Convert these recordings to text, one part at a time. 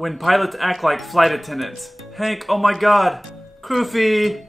When pilots act like flight attendants. Hank, oh my god. Kroofy.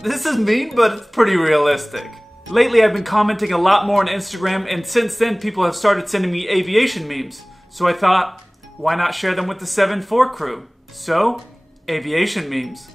This is mean, but it's pretty realistic. Lately, I've been commenting a lot more on Instagram, and since then, people have started sending me aviation memes. So I thought, why not share them with the 7-4 crew? So, aviation memes.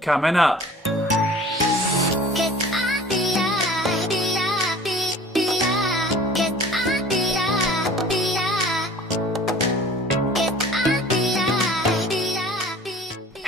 Coming up.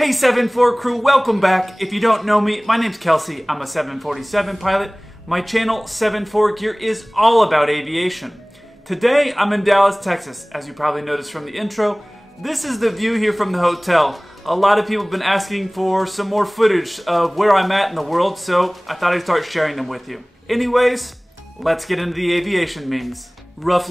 Hey 7-4 crew, welcome back. If you don't know me, my name's Kelsey. I'm a 747 pilot. My channel 7-4 Gear is all about aviation. Today, I'm in Dallas, Texas. As you probably noticed from the intro, this is the view here from the hotel. A lot of people have been asking for some more footage of where I'm at in the world, so I thought I'd start sharing them with you. Anyways, let's get into the aviation memes. Rough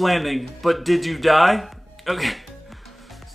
landing, but did you die? Okay.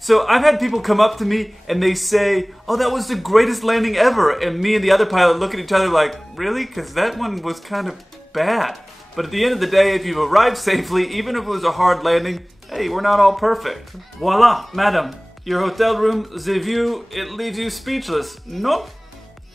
So I've had people come up to me and they say, oh, that was the greatest landing ever. And me and the other pilot look at each other like, really? Because that one was kind of bad. But at the end of the day, if you've arrived safely, even if it was a hard landing, hey, we're not all perfect. Voila, madam. Your hotel room, the view, it leaves you speechless. Nope.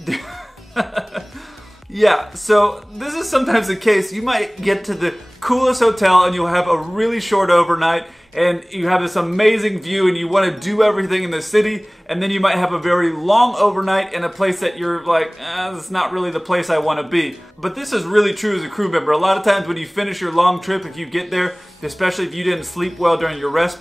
yeah, so this is sometimes the case. You might get to the coolest hotel and you'll have a really short overnight and you have this amazing view and you want to do everything in the city and then you might have a very long overnight in a place that you're like eh, it's not really the place I want to be. But this is really true as a crew member. A lot of times when you finish your long trip if you get there especially if you didn't sleep well during your rest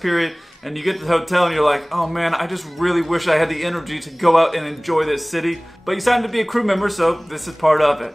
period and you get to the hotel and you're like oh man I just really wish I had the energy to go out and enjoy this city. But you signed to be a crew member so this is part of it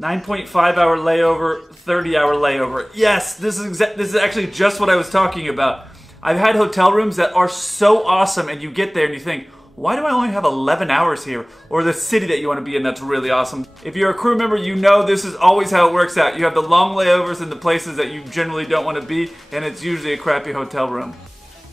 9.5 hour layover, 30 hour layover. Yes, this is exa- this is actually just what I was talking about. I've had hotel rooms that are so awesome and you get there and you think, why do I only have 11 hours here? Or the city that you want to be in that's really awesome. If you're a crew member, you know this is always how it works out. You have the long layovers in the places that you generally don't want to be, and it's usually a crappy hotel room.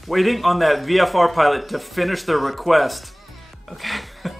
Waiting on that VFR pilot to finish their request. Okay,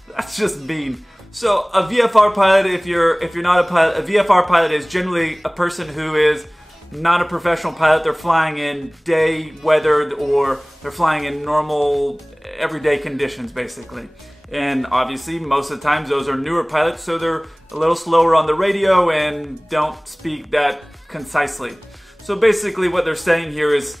that's just mean. So a VFR pilot, if you're if you're not a pilot, a VFR pilot is generally a person who is not a professional pilot. They're flying in day weather or they're flying in normal everyday conditions, basically. And obviously, most of the times those are newer pilots, so they're a little slower on the radio and don't speak that concisely. So basically, what they're saying here is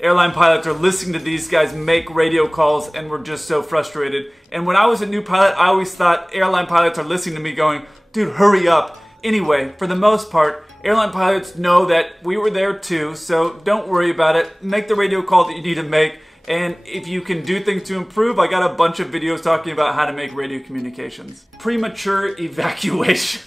airline pilots are listening to these guys make radio calls and we're just so frustrated. And when I was a new pilot, I always thought airline pilots are listening to me going, dude, hurry up. Anyway, for the most part, airline pilots know that we were there too, so don't worry about it. Make the radio call that you need to make. And if you can do things to improve, I got a bunch of videos talking about how to make radio communications. Premature evacuation.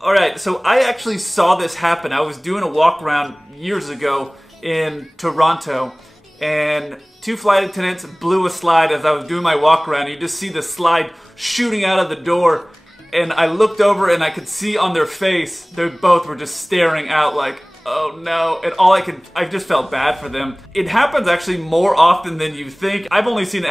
All right, so I actually saw this happen. I was doing a walk around years ago in Toronto, and two flight attendants blew a slide as I was doing my walk around. You just see the slide shooting out of the door, and I looked over and I could see on their face, they both were just staring out like, oh no. And all I could, I just felt bad for them. It happens actually more often than you think. I've only seen it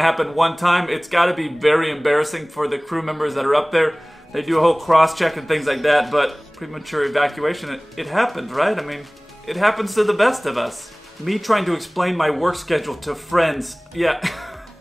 happen one time. It's gotta be very embarrassing for the crew members that are up there. They do a whole cross check and things like that, but premature evacuation, it, it happens, right? I mean, it happens to the best of us. Me trying to explain my work schedule to friends. Yeah.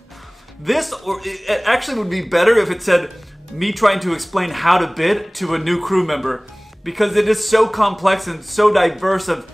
this or it actually would be better if it said me trying to explain how to bid to a new crew member because it is so complex and so diverse of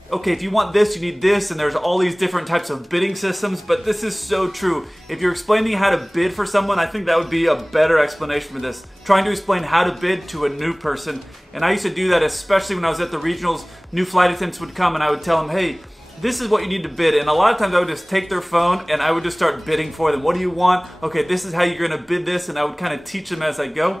okay, if you want this, you need this, and there's all these different types of bidding systems, but this is so true. If you're explaining how to bid for someone, I think that would be a better explanation for this. Trying to explain how to bid to a new person, and I used to do that especially when I was at the regionals, new flight attendants would come and I would tell them, hey, this is what you need to bid. And a lot of times I would just take their phone and I would just start bidding for them. What do you want? Okay, this is how you're gonna bid this, and I would kind of teach them as I go.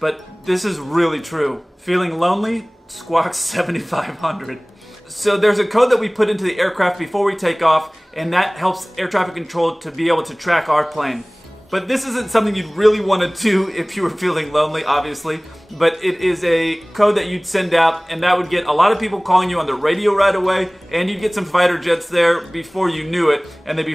But this is really true. Feeling lonely? Squawk 7500. So there's a code that we put into the aircraft before we take off, and that helps air traffic control to be able to track our plane. But this isn't something you'd really want to do if you were feeling lonely, obviously. But it is a code that you'd send out, and that would get a lot of people calling you on the radio right away, and you'd get some fighter jets there before you knew it, and they'd be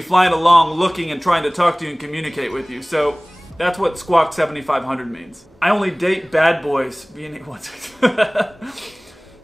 flying along looking and trying to talk to you and communicate with you. So that's what Squawk 7500 means. I only date bad boys.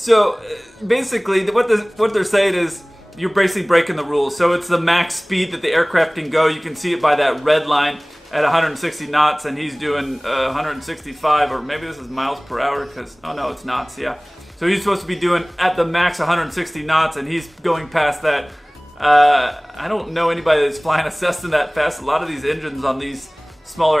So basically, what what they're saying is you're basically breaking the rules. So it's the max speed that the aircraft can go. You can see it by that red line at 160 knots, and he's doing uh, 165, or maybe this is miles per hour, because, oh no, it's knots, yeah. So he's supposed to be doing at the max 160 knots, and he's going past that. Uh, I don't know anybody that's flying a Cessna that fast. A lot of these engines on these smaller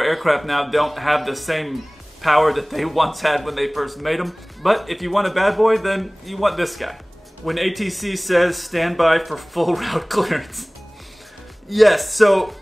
aircraft now don't have the same power that they once had when they first made them. But if you want a bad boy, then you want this guy. When ATC says stand by for full route clearance. yes, so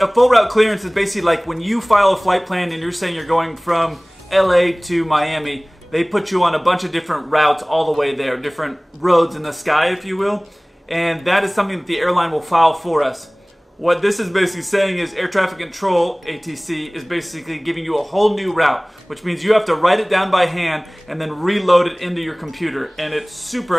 a full route clearance is basically like when you file a flight plan and you're saying you're going from LA to Miami, they put you on a bunch of different routes all the way there, different roads in the sky, if you will. And that is something that the airline will file for us. What this is basically saying is air traffic control, ATC, is basically giving you a whole new route, which means you have to write it down by hand and then reload it into your computer. And it's super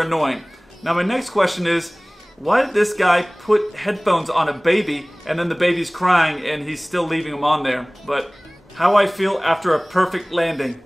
annoying. Now, my next question is why did this guy put headphones on a baby and then the baby's crying and he's still leaving them on there? But how I feel after a perfect landing.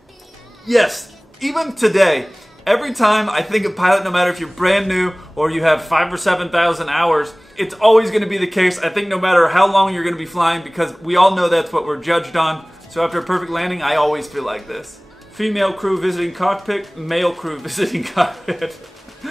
Yes, even today, every time I think of pilot, no matter if you're brand new or you have five or 7,000 hours, it's always going to be the case. I think no matter how long you're going to be flying because we all know that's what we're judged on. So after a perfect landing, I always feel like this. Female crew visiting cockpit, male crew visiting cockpit.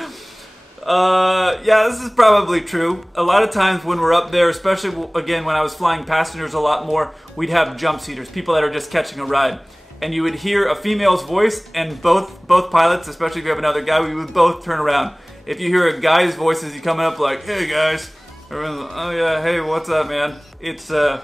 Uh, yeah, this is probably true. A lot of times when we're up there, especially again when I was flying passengers a lot more, we'd have jump seaters, people that are just catching a ride. And you would hear a female's voice, and both both pilots, especially if you have another guy, we would both turn around. If you hear a guy's voice as he coming up, like, "Hey guys," everyone's, like, "Oh yeah, hey, what's up, man?" It's uh,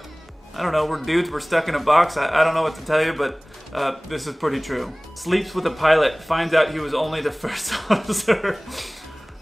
I don't know, we're dudes, we're stuck in a box. I, I don't know what to tell you, but uh, this is pretty true. Sleeps with a pilot, finds out he was only the first officer.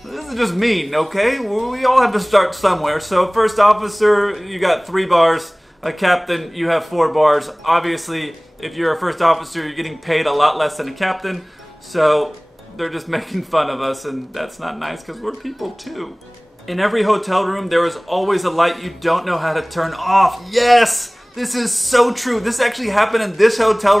This is just mean, okay? We all have to start somewhere. So, first officer, you got three bars. A captain, you have four bars. Obviously, if you're a first officer, you're getting paid a lot less than a captain. So, they're just making fun of us, and that's not nice because we're people too. In every hotel room, there is always a light you don't know how to turn off. Yes! This is so true. This actually happened in this hotel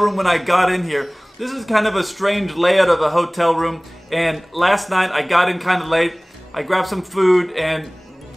room when I got in here. This is kind of a strange layout of a hotel room. And last night I got in kind of late. I grabbed some food and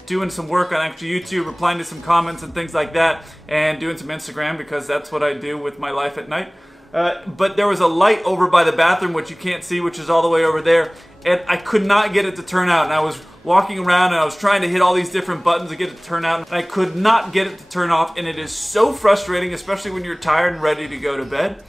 doing some work on actually YouTube, replying to some comments and things like that, and doing some Instagram because that's what I do with my life at night. Uh, but there was a light over by the bathroom, which you can't see, which is all the way over there, and I could not get it to turn out. And I was walking around and I was trying to hit all these different buttons to get it to turn out, and I could not get it to turn off. And it is so frustrating, especially when you're tired and ready to go to bed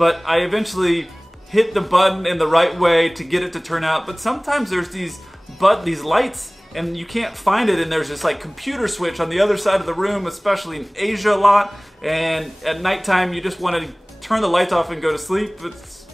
but I eventually hit the button in the right way to get it to turn out. But sometimes there's these but these lights and you can't find it and there's this like computer switch on the other side of the room, especially in Asia a lot. And at nighttime you just want to turn the lights off and go to sleep. It's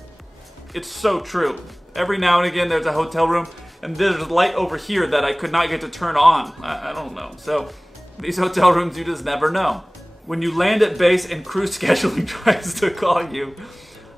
it's so true. Every now and again there's a hotel room and there's a light over here that I could not get to turn on. I, I don't know. So these hotel rooms you just never know when you land at base and crew scheduling tries to call you.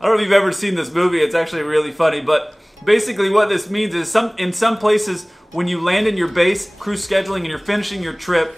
I don't know if you've ever seen this movie, it's actually really funny, but basically what this means is some in some places when you land in your base, crew scheduling and you're finishing your trip,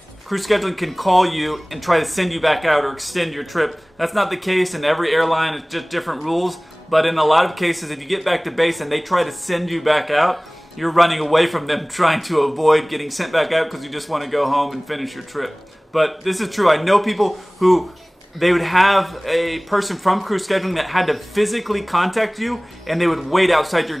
crew scheduling can call you and try to send you back out or extend your trip. That's not the case in every airline, it's just different rules, but in a lot of cases if you get back to base and they try to send you back out, you're running away from them trying to avoid getting sent back out because you just want to go home and finish your trip. But this is true. I know people who they would have a person from crew scheduling that had to physically contact you and they would wait outside your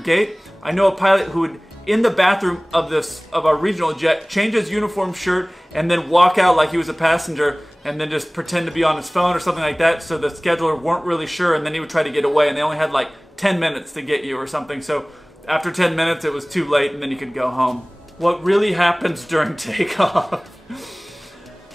gate. I know a pilot who would in the bathroom of this of our regional jet change his uniform shirt and then walk out like he was a passenger and then just pretend to be on his phone or something like that so the scheduler weren't really sure and then he would try to get away and they only had like 10 minutes to get you or something so after 10 minutes it was too late and then you could go home what really happens during takeoff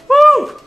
Woo!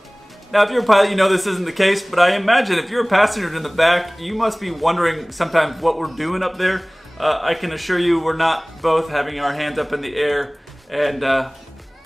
now, if you're a pilot, you know this isn't the case, but I imagine if you're a passenger in the back, you must be wondering sometimes what we're doing up there. Uh, I can assure you we're not both having our hands up in the air and uh,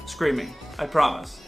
screaming. I promise.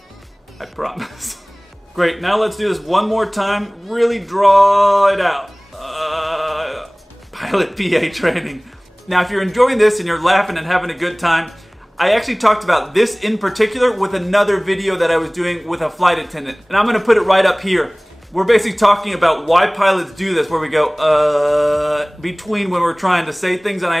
I promise. Great, now let's do this one more time. Really draw it out. Uh, pilot PA training. Now, if you're enjoying this and you're laughing and having a good time, I actually talked about this in particular with another video that I was doing with a flight attendant. And I'm gonna put it right up here. We're basically talking about why pilots do this, where we go, uh, between when we're trying to say things, and I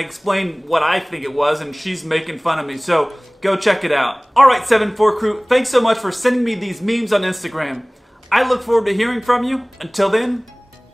explain what I think it was, and she's making fun of me. So go check it out. All right, 7-4 crew, thanks so much for sending me these memes on Instagram. I look forward to hearing from you. Until then,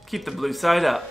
keep the blue side up.